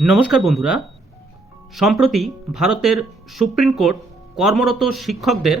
নমস্কার বন্ধুরা। সম্প্রতি ভারতের সুপ্রিম কোর্ট কর্মরত শিক্ষকদের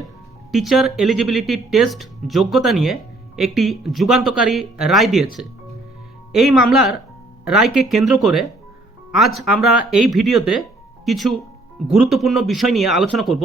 টিচার এলিজিবিলিটি টেস্ট যোগ্যতা নিয়ে একটি যুগান্তকারী রায় দিয়েছে। এই মামলার রায়কে কেন্দ্র করে আজ আমরা এই ভিডিওতে কিছু গুরুত্বপূর্ণ বিষয় নিয়ে আলোচনা করব।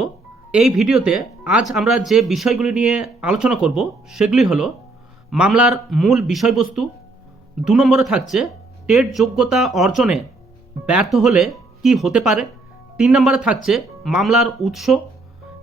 এই ভিডিওতে আজ আমরা যে বিষয়গুলি নিয়ে আলোচনা করব, সেগুলি হলো মামলার মূল বিষয়বস্তু। দু নম্বরে থাকছে টেট যোগ্যতা অর্জনে ব্যর্থ হলে কি হতে পারে? তিন নম্বরে থাকছে মামলার উৎস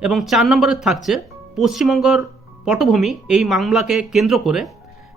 এবং চার নম্বরে থাকছে পশ্চিমবঙ্গর পটভূমি এই মামলাকে কেন্দ্র করে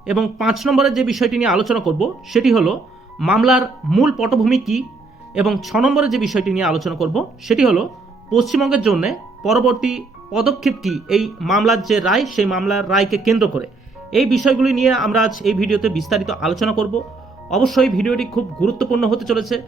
এবং পাঁচ নম্বরে যে বিষয়টি নিয়ে আলোচনা করব সেটি হলো মামলার মূল পটভূমি কি এবং ছ নম্বরে যে বিষয়টি নিয়ে আলোচনা করব সেটি হলো পশ্চিমবঙ্গের জন্য পরবর্তী পদক্ষেপ কি এই মামলার যে রায়, সেই মামলার রায়কে কেন্দ্র করে? এই বিষয়গুলি নিয়ে আমরা আজ এই ভিডিওতে বিস্তারিত আলোচনা করব। অবশ্যই ভিডিওটি খুব গুরুত্বপূর্ণ হতে চলেছে।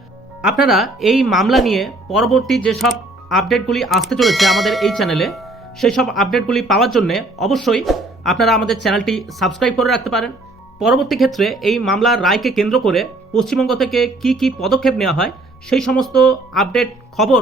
আপনারা এই মামলা নিয়ে পরবর্তী যেসব আপডেটগুলি আসতে চলেছে আমাদের এই চ্যানেলে সেই সব আপডেটগুলি পাওয়ার জন্য অবশ্যই আপনারা আমাদের চ্যানেলটি সাবস্ক্রাইব করে রাখতে পারেন। পরবর্তী ক্ষেত্রে এই মামলার রায়কে কেন্দ্র করে পশ্চিমবঙ্গ থেকে কি কি পদক্ষেপ নেওয়া হয়, সেই সমস্ত আপডেট খবর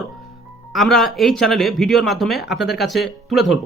আমরা এই চ্যানেলে ভিডিওর মাধ্যমে আপনাদের কাছে তুলে ধরব।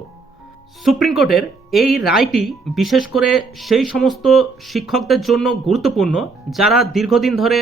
সুপ্রিম কোর্টের এই রায়টি বিশেষ করে সেই সমস্ত শিক্ষকদের জন্য গুরুত্বপূর্ণ, যারা দীর্ঘদিন ধরে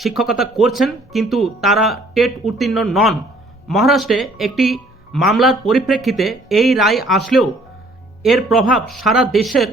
শিক্ষকতা করছেন, কিন্তু তারা টেট উত্তীর্ণ নন। মহারাষ্ট্রে একটি মামলার পরিপ্রেক্ষিতে এই রায় আসলেও এর প্রভাব সারা দেশের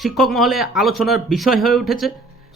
শিক্ষক মহলে আলোচনার বিষয় হয়ে উঠেছে।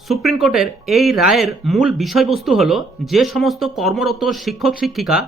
সুপ্রিম কোর্টের এই রায়ের মূল বিষয়বস্তু হল যে সমস্ত কর্মরত শিক্ষক শিক্ষিকা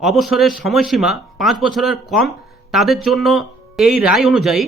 অবসরের সময়সীমা পাঁচ বছরের কম, তাদের জন্য এই রায় অনুযায়ী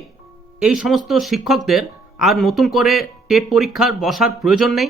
এই সমস্ত শিক্ষকদের আর নতুন করে টেট পরীক্ষার বসার প্রয়োজন নেই।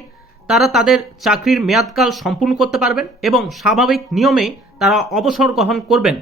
তারা তাদের চাকরির মেয়াদকাল সম্পূর্ণ করতে পারবেন এবং স্বাভাবিক নিয়মেই তারা অবসর গ্রহণ করবেন।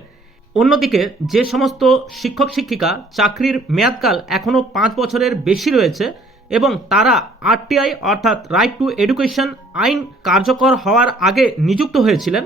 অন্যদিকে, যে সমস্ত শিক্ষক শিক্ষিকা চাকরির মেয়াদকাল এখনও পাঁচ বছরের বেশি রয়েছে এবং তারা আরটিআই অর্থাৎ রাইট টু এডুকেশন আইন কার্যকর হওয়ার আগে নিযুক্ত হয়েছিলেন,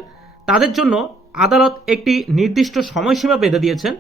তাদের জন্য আদালত একটি নির্দিষ্ট সময়সীমা বেঁধে দিয়েছেন।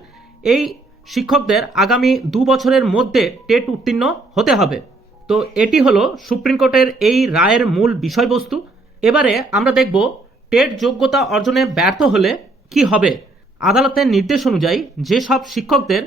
এই শিক্ষকদের আগামী দু বছরের মধ্যে টেট উত্তীর্ণ হতে হবে। তো এটি হলো সুপ্রিম কোর্টের এই রায়ের মূল বিষয়বস্তু। এবারে আমরা দেখব টেট যোগ্যতা অর্জনে ব্যর্থ হলে কি হবে। আদালতের নির্দেশ অনুযায়ী যেসব শিক্ষকদের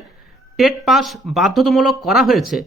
টেট পাস বাধ্যতামূলক করা হয়েছে,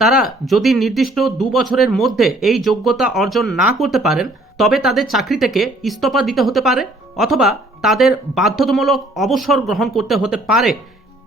তারা যদি নির্দিষ্ট দু বছরের মধ্যে এই যোগ্যতা অর্জন না করতে পারেন, তবে তাদের চাকরি থেকে ইস্তফা দিতে হতে পারে অথবা তাদের বাধ্যতামূলক অবসর গ্রহণ করতে হতে পারে।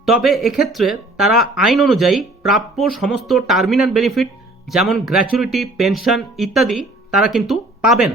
তবে এক্ষেত্রে তারা আইন অনুযায়ী প্রাপ্য সমস্ত টার্মিনাল বেনিফিট যেমন গ্র্যাচুইটি, পেনশন ইত্যাদি তারা কিন্তু পাবেন।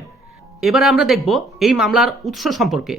এবারে আমরা দেখব এই মামলার উৎস সম্পর্কে।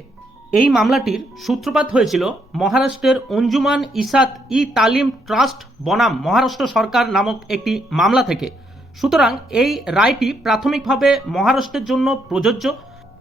এই মামলাটির সূত্রপাত হয়েছিল মহারাষ্ট্রের অঞ্জুমান ইসাত ই তালিম ট্রাস্ট বনাম মহারাষ্ট্র সরকার নামক একটি মামলা থেকে। সুতরাং এই রায়টি প্রাথমিকভাবে মহারাষ্ট্রের জন্য প্রযোজ্য।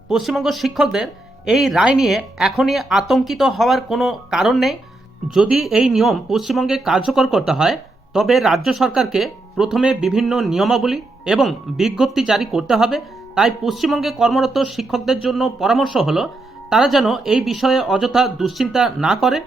পশ্চিমবঙ্গ শিক্ষকদের এই রায় নিয়ে এখনই আতঙ্কিত হওয়ার কোনো কারণ নেই। যদি এই নিয়ম পশ্চিমবঙ্গে কার্যকর করতে হয়, তবে রাজ্য সরকারকে প্রথমে বিভিন্ন নিয়মাবলী এবং বিজ্ঞপ্তি জারি করতে হবে, তাই পশ্চিমবঙ্গে কর্মরত শিক্ষকদের জন্য পরামর্শ হলো, তারা যেন এই বিষয়ে অযথা দুশ্চিন্তা না করে,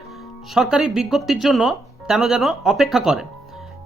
সরকারি বিজ্ঞপ্তির জন্য তেন যেন অপেক্ষা করে।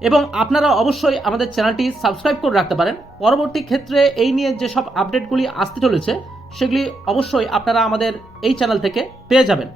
এবং আপনারা অবশ্যই আমাদের চ্যানেলটি সাবস্ক্রাইব করে রাখতে পারেন। পরবর্তী ক্ষেত্রে এই নিয়ে যেসব আপডেটগুলি আসতে চলেছে, সেগুলি অবশ্যই আপনারা আমাদের এই চ্যানেল থেকে পেয়ে যাবেন।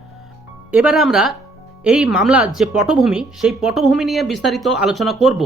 এবারে আমরা এই মামলার যে পটভূমি, সেই পটভূমি নিয়ে বিস্তারিত আলোচনা করব।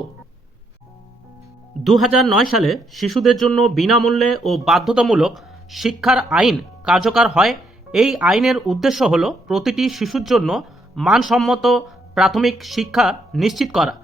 দু হাজার নয় সালে শিশুদের জন্য বিনামূল্যে ও বাধ্যতামূলক শিক্ষার আইন কার্যকর হয়। এই আইনের উদ্দেশ্য হল প্রতিটি শিশুর জন্য মানসম্মত প্রাথমিক শিক্ষা নিশ্চিত করা।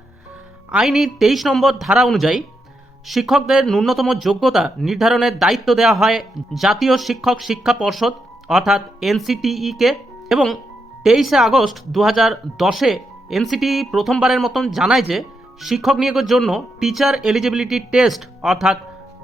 আইনি তেইশ নম্বর ধারা অনুযায়ী শিক্ষকদের ন্যূনতম যোগ্যতা নির্ধারণের দায়িত্ব দেওয়া হয় জাতীয় শিক্ষক শিক্ষা পর্ষদ অর্থাৎ এনসিটিইকে এবং তেইশে আগস্ট দু হাজার দশে এনসিটিই প্রথমবারের মতন জানায় যে শিক্ষক নিয়োগের জন্য টিচার এলিজিবিলিটি টেস্ট অর্থাৎ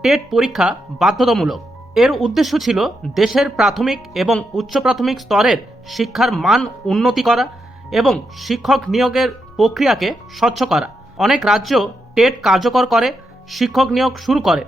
টেট পরীক্ষা বাধ্যতামূলক। এর উদ্দেশ্য ছিল দেশের প্রাথমিক এবং উচ্চ প্রাথমিক স্তরের শিক্ষার মান উন্নতি করা এবং শিক্ষক নিয়োগের প্রক্রিয়াকে স্বচ্ছ করা। অনেক রাজ্য টেট কার্যকর করে, শিক্ষক নিয়োগ শুরু করে।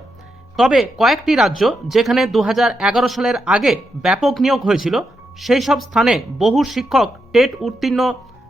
তবে কয়েকটি রাজ্য যেখানে দু হাজার এগারো সালের আগে ব্যাপক নিয়োগ হয়েছিল, সেই সব স্থানে বহু শিক্ষক টেট উত্তীর্ণ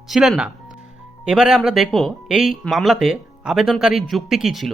ছিলেন না। এবারে আমরা দেখব এই মামলাতে আবেদনকারীর যুক্তি কী ছিল।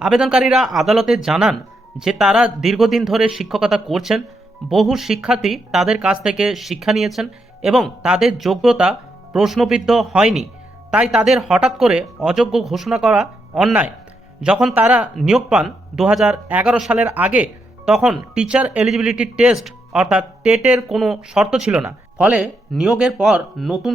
আবেদনকারীরা আদালতে জানান যে তারা দীর্ঘদিন ধরে শিক্ষকতা করছেন, বহু শিক্ষার্থী তাদের কাছ থেকে শিক্ষা নিয়েছেন এবং তাদের যোগ্যতা প্রশ্নবিদ্ধ হয়নি। তাই তাদের হঠাৎ করে অযোগ্য ঘোষণা করা অন্যায়। যখন তারা নিয়োগ পান দু হাজার এগারো সালের আগে, তখন টিচার এলিজিবিলিটি টেস্ট অর্থাৎ টেটের কোনো শর্ত ছিল না। ফলে নিয়োগের পর নতুন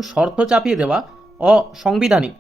শর্ত চাপিয়ে দেওয়া অসাংবিধানিক।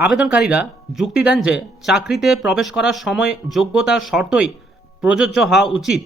আবেদনকারীরা যুক্তি দেন যে চাকরিতে প্রবেশ করার সময় যোগ্যতা শর্তই প্রযোজ্য হওয়া উচিত।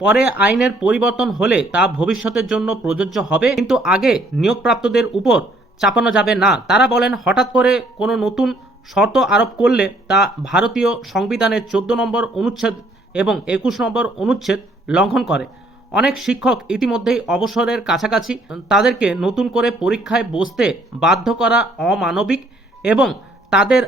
পরে আইনের পরিবর্তন হলে তা ভবিষ্যতের জন্য প্রযোজ্য হবে, কিন্তু আগে নিয়োগপ্রাপ্তদের উপর চাপানো যাবে না। তারা বলেন, হঠাৎ করে কোনো নতুন শর্ত আরোপ করলে তা ভারতীয় সংবিধানের চোদ্দ নম্বর অনুচ্ছেদ এবং একুশ নম্বর অনুচ্ছেদ লঙ্ঘন করে। অনেক শিক্ষক ইতিমধ্যেই অবসরের কাছাকাছি। তাদেরকে নতুন করে পরীক্ষায় বসতে বাধ্য করা অমানবিক এবং তাদের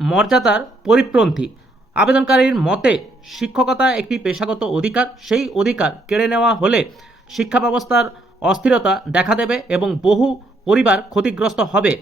মর্যাদার পরিপ্রন্থী আবেদনকারীর মতে, শিক্ষকতা একটি পেশাগত অধিকার। সেই অধিকার কেড়ে নেওয়া হলে শিক্ষা ব্যবস্থার অস্থিরতা দেখা দেবে এবং বহু পরিবার ক্ষতিগ্রস্ত হবে।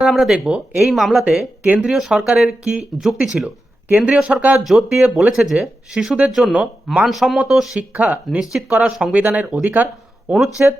আমরা দেখব, এই মামলাতে কেন্দ্রীয় সরকারের কি যুক্তি ছিল। কেন্দ্রীয় সরকার জোর দিয়ে বলেছে যে শিশুদের জন্য মানসম্মত শিক্ষা নিশ্চিত করা সংবিধানের অধিকার অনুচ্ছেদ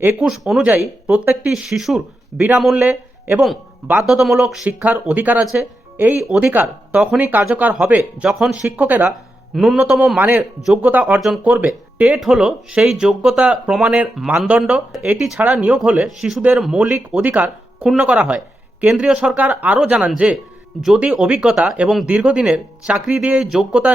একুশ অনুযায়ী প্রত্যেকটি শিশুর বিনামূল্যে এবং বাধ্যতামূলক শিক্ষার অধিকার আছে। এই অধিকার তখনই কার্যকর হবে যখন শিক্ষকেরা ন্যূনতম মানের যোগ্যতা অর্জন করবে। টেট হলো সেই যোগ্যতা প্রমাণের মানদণ্ড। এটি ছাড়া নিয়োগ হলে শিশুদের মৌলিক অধিকার ক্ষুণ্ণ করা হয়। কেন্দ্রীয় সরকার আরও জানান যে যদি অভিজ্ঞতা এবং দীর্ঘদিনের চাকরি দিয়ে যোগ্যতা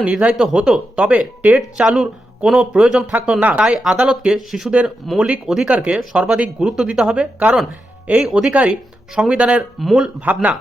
নির্ধারিত হতো, তবে টেট চালুর কোনো প্রয়োজন থাকতো না। তাই আদালতকে শিশুদের মৌলিক অধিকারকে সর্বাধিক গুরুত্ব দিতে হবে, কারণ এই অধিকারই সংবিধানের মূল ভাবনা।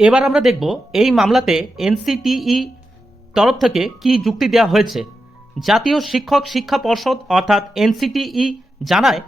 এবার আমরা দেখব এই মামলাতে এনসিটিই তরফ থেকে কি যুক্তি দেওয়া হয়েছে। জাতীয় শিক্ষক শিক্ষা পর্ষদ অর্থাৎ এনসিটিই জানায়,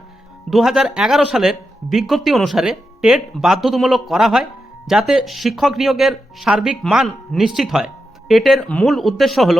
দু হাজার এগারো সালের বিজ্ঞপ্তি অনুসারে টেট বাধ্যতামূলক করা হয়। যাতে শিক্ষক নিয়োগের সার্বিক মান নিশ্চিত হয়। টেটের মূল উদ্দেশ্য হল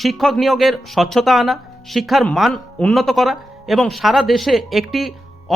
শিক্ষক নিয়োগের স্বচ্ছতা আনা, শিক্ষার মান উন্নত করা এবং সারা দেশে একটি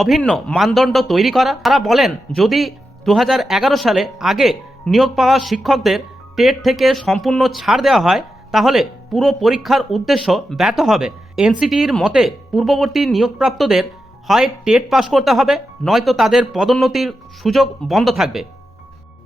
অভিন্ন মানদণ্ড তৈরি করা। তারা বলেন, যদি দু হাজার এগারো সালে আগে নিয়োগ পাওয়া শিক্ষকদের টেট থেকে সম্পূর্ণ ছাড় দেওয়া হয়, তাহলে পুরো পরীক্ষার উদ্দেশ্য ব্যর্থ হবে। এনসিটির মতে পূর্ববর্তী নিয়োগপ্রাপ্তদের হয় টেট পাস করতে হবে, নয়তো তাদের পদোন্নতির সুযোগ বন্ধ থাকবে।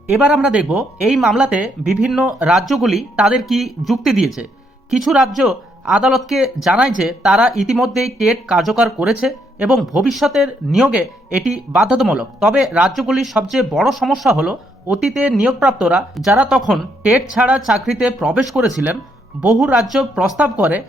এবার আমরা দেখব এই মামলাতে বিভিন্ন রাজ্যগুলি তাদের কি যুক্তি দিয়েছে। কিছু রাজ্য আদালতকে জানায় যে তারা ইতিমধ্যেই টেট কার্যকর করেছে এবং ভবিষ্যতের নিয়োগে এটি বাধ্যতামূলক। তবে রাজ্যগুলির সবচেয়ে বড় সমস্যা হলো অতীতে নিয়োগপ্রাপ্তরা যারা তখন টেট ছাড়া চাকরিতে প্রবেশ করেছিলেন, বহু রাজ্য প্রস্তাব করে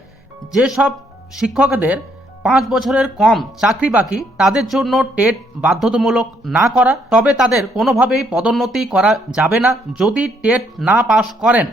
যেসব শিক্ষকদের পাঁচ বছরের কম চাকরি বাকি তাদের জন্য টেট বাধ্যতামূলক না করা, তবে তাদের কোনোভাবেই পদোন্নতি করা যাবে না যদি টেট না পাশ করেন।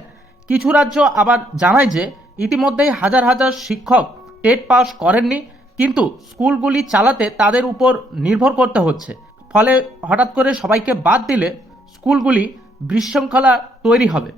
কিছু রাজ্য আবার জানায় যে ইতিমধ্যেই হাজার হাজার শিক্ষক টেট পাস করেননি, কিন্তু স্কুলগুলি চালাতে তাদের উপর নির্ভর করতে হচ্ছে। ফলে হঠাৎ করে সবাইকে বাদ দিলে স্কুলগুলি বিশৃঙ্খলা তৈরি হবে।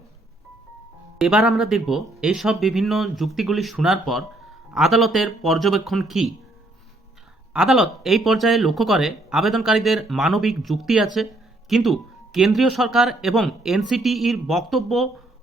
এবার আমরা দেখব এইসব বিভিন্ন যুক্তিগুলি শোনার পর আদালতের পর্যবেক্ষণ কি? আদালত এই পর্যায়ে লক্ষ্য করে, আবেদনকারীদের মানবিক যুক্তি আছে, কিন্তু কেন্দ্রীয় সরকার এবং এনসিটিইর বক্তব্য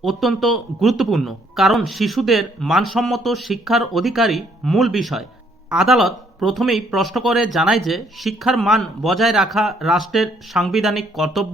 অত্যন্ত গুরুত্বপূর্ণ, কারণ শিশুদের মানসম্মত শিক্ষার অধিকারই মূল বিষয়। আদালত প্রথমেই প্রশ্ন করে জানায় যে, শিক্ষার মান বজায় রাখা রাষ্ট্রের সাংবিধানিক কর্তব্য।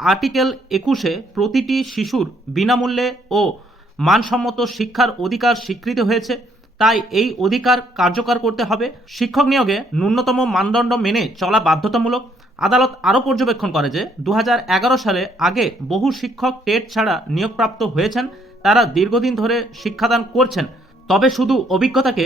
আর্টিকেল একুশে প্রতিটি শিশুর বিনামূল্যে ও মানসম্মত শিক্ষার অধিকার স্বীকৃত হয়েছে। তাই এই অধিকার কার্যকর করতে হবে। শিক্ষক নিয়োগে ন্যূনতম মানদণ্ড মেনে চলা বাধ্যতামূলক। আদালত আরও পর্যবেক্ষণ করে যে দু হাজার এগারো সালে আগে বহু শিক্ষক টেট ছাড়া নিয়োগপ্রাপ্ত হয়েছেন, তারা দীর্ঘদিন ধরে শিক্ষাদান করছেন। তবে শুধু অভিজ্ঞতাকে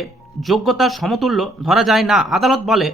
যোগ্যতার সমতুল্য ধরা যায় না। আদালত বলে,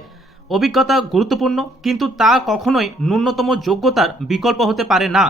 অভিজ্ঞতা গুরুত্বপূর্ণ, কিন্তু তা কখনোই ন্যূনতম যোগ্যতার বিকল্প হতে পারে না।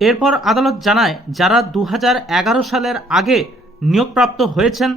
এরপর আদালত জানায়, যারা দু হাজার এগারো সালের আগে নিয়োগপ্রাপ্ত হয়েছেন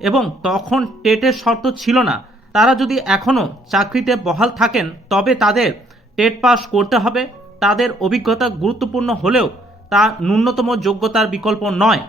এবং তখন টেটের শর্ত ছিল না। তারা যদি এখনও চাকরিতে বহাল থাকেন, তবে তাদের টেট পাস করতে হবে। তাদের অভিজ্ঞতা গুরুত্বপূর্ণ হলেও তা ন্যূনতম যোগ্যতার বিকল্প নয়।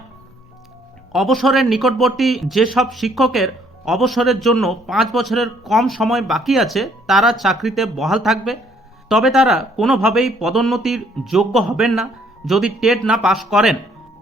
অবসরের নিকটবর্তী যেসব শিক্ষকের অবসরের জন্য পাঁচ বছরের কম সময় বাকি আছে, তারা চাকরিতে বহাল থাকবে। তবে তারা কোনোভাবেই পদোন্নতির যোগ্য হবেন না। যদি টেট না পাশ করেন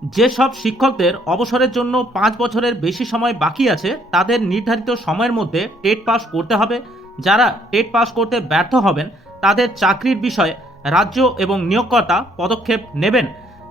যেসব শিক্ষকদের অবসরের জন্য পাঁচ বছরের বেশি সময় বাকি আছে, তাদের নির্ধারিত সময়ের মধ্যে টেট পাস করতে হবে। যারা টেট পাস করতে ব্যর্থ হবেন, তাদের চাকরির বিষয়ে রাজ্য এবং নিয়োগকর্তা পদক্ষেপ নেবেন।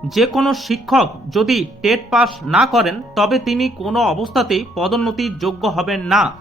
যে কোনো শিক্ষক যদি টেট পাস না করেন, তবে তিনি কোনো অবস্থাতেই পদোন্নতির যোগ্য হবেন না।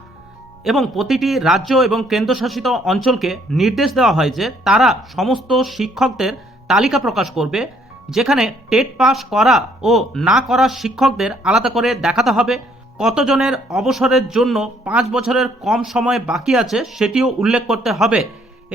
এবং প্রতিটি রাজ্য এবং কেন্দ্রশাসিত অঞ্চলকে নির্দেশ দেওয়া হয় যে, তারা সমস্ত শিক্ষকদের তালিকা প্রকাশ করবে। যেখানে টেট পাস করা ও না করা শিক্ষকদের আলাদা করে দেখাতে হবে। কতজনের অবসরের জন্য পাঁচ বছরের কম সময় বাকি আছে সেটিও উল্লেখ করতে হবে।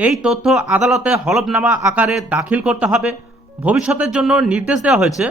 এই তথ্য আদালতে হলফনামা আকারে দাখিল করতে হবে। ভবিষ্যতের জন্য নির্দেশ দেওয়া হয়েছে।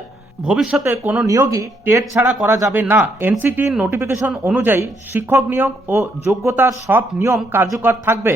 ভবিষ্যতে কোনো নিয়োগই টেট ছাড়া করা যাবে না। এনসিটি নোটিফিকেশন অনুযায়ী শিক্ষক নিয়োগ ও যোগ্যতার সব নিয়ম কার্যকর থাকবে।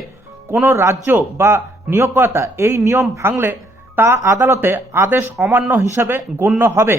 কোনো রাজ্য বা নিয়োগকর্তা এই নিয়ম ভাঙলে তা আদালতে আদেশ অমান্য হিসাবে গণ্য হবে।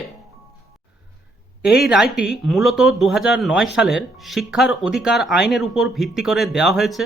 এই রায়টি মূলত দু হাজার নয় সালের শিক্ষার অধিকার আইনের উপর ভিত্তি করে দেওয়া হয়েছে,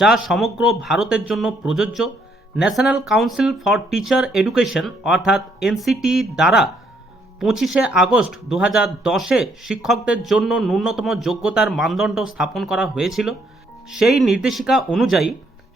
যা সমগ্র ভারতের জন্য প্রযোজ্য। National Council for Teacher Education, অর্থাৎ এনসিটি, দ্বারা পঁচিশে আগস্ট দু হাজার দশে শিক্ষকদের জন্য ন্যূনতম যোগ্যতার মানদণ্ড স্থাপন করা হয়েছিল। সেই নির্দেশিকা অনুযায়ী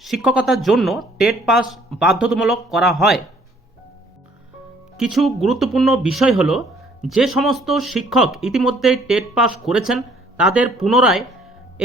শিক্ষকতার জন্য টেট পাস বাধ্যতামূলক করা হয়। কিছু গুরুত্বপূর্ণ বিষয় হলো, যে সমস্ত শিক্ষক ইতিমধ্যে টেট পাস করেছেন, তাদের পুনরায়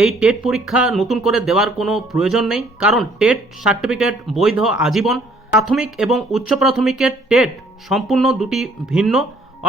এই টেট পরীক্ষা নতুন করে দেওয়ার কোনো প্রয়োজন নেই। কারণ টেট সার্টিফিকেট বৈধ আজীবন। প্রাথমিক এবং উচ্চ প্রাথমিকের টেট সম্পূর্ণ দুটি ভিন্ন।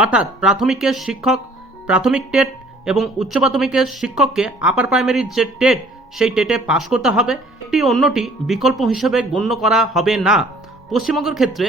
অর্থাৎ প্রাথমিকের শিক্ষক প্রাথমিক টেট এবং উচ্চ প্রাথমিকের শিক্ষককে আপার প্রাইমারির যে টেট, সেই টেটে পাশ করতে হবে। একটি অন্যটি বিকল্প হিসেবে গণ্য করা হবে না। পশ্চিমবঙ্গের ক্ষেত্রে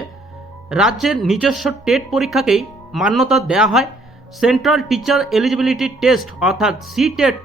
রাজ্যের নিজস্ব টেট পরীক্ষাকেই মান্যতা দেওয়া হয়। সেন্ট্রাল টিচার এলিজিবিলিটি টেস্ট, অর্থাৎ সি টেট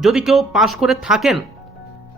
যদি কেউ পাশ করে থাকেন,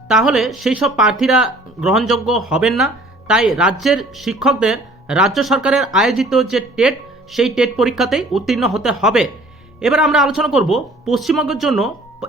তাহলে সেই সব প্রার্থীরা গ্রহণযোগ্য হবেন না। তাই রাজ্যের শিক্ষকদের রাজ্য সরকারের আয়োজিত যে টেট, সেই টেট পরীক্ষাতেই উত্তীর্ণ হতে হবে। এবার আমরা আলোচনা করব পশ্চিমবঙ্গের জন্য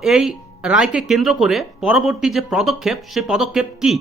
এই রায়কে কেন্দ্র করে পরবর্তী যে পদক্ষেপ, সে পদক্ষেপ কি?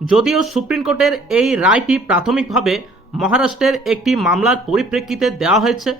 যদিও সুপ্রিম কোর্টের এই রায়টি প্রাথমিকভাবে মহারাষ্ট্রের একটি মামলার পরিপ্রেক্ষিতে দেওয়া হয়েছে,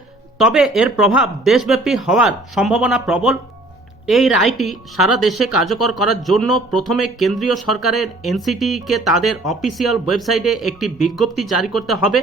তবে এর প্রভাব দেশব্যাপী হওয়ার সম্ভাবনা প্রবল। এই রায়টি সারা দেশে কার্যকর করার জন্য প্রথমে কেন্দ্রীয় সরকারের এনসিটিকে তাদের অফিসিয়াল ওয়েবসাইটে একটি বিজ্ঞপ্তি জারি করতে হবে।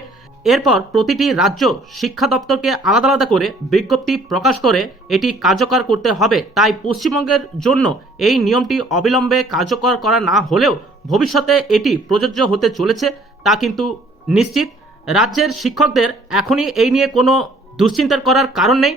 এরপর প্রতিটি রাজ্য শিক্ষা দপ্তরকে আলাদা আলাদা করে বিজ্ঞপ্তি প্রকাশ করে এটি কার্যকর করতে হবে। তাই পশ্চিমবঙ্গের জন্য এই নিয়মটি অবিলম্বে কার্যকর করা না হলেও ভবিষ্যতে এটি প্রযোজ্য হতে চলেছে, তা কিন্তু নিশ্চিত। রাজ্যের শিক্ষকদের এখনই এই নিয়ে কোনো দুশ্চিন্তার করার কারণ নেই।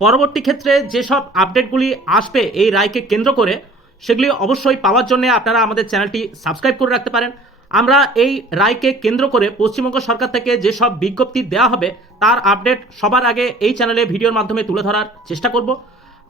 পরবর্তী ক্ষেত্রে যেসব আপডেটগুলি আসবে এই রায়কে কেন্দ্র করে, সেগুলি অবশ্যই পাওয়ার জন্য আপনারা আমাদের চ্যানেলটি সাবস্ক্রাইব করে রাখতে পারেন। আমরা এই রায়কে কেন্দ্র করে পশ্চিমবঙ্গ সরকার থেকে যেসব বিজ্ঞপ্তি দেওয়া হবে, তার আপডেট সবার আগে এই চ্যানেলে ভিডিওর মাধ্যমে তুলে ধরার চেষ্টা করব।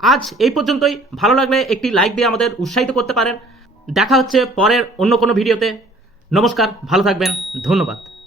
আজ এই পর্যন্তই। ভালো লাগলে একটি লাইক দিয়ে আমাদের উৎসাহিত করতে পারেন। দেখা হচ্ছে পরের অন্য কোনো ভিডিওতে। নমস্কার, ভালো থাকবেন। ধন্যবাদ।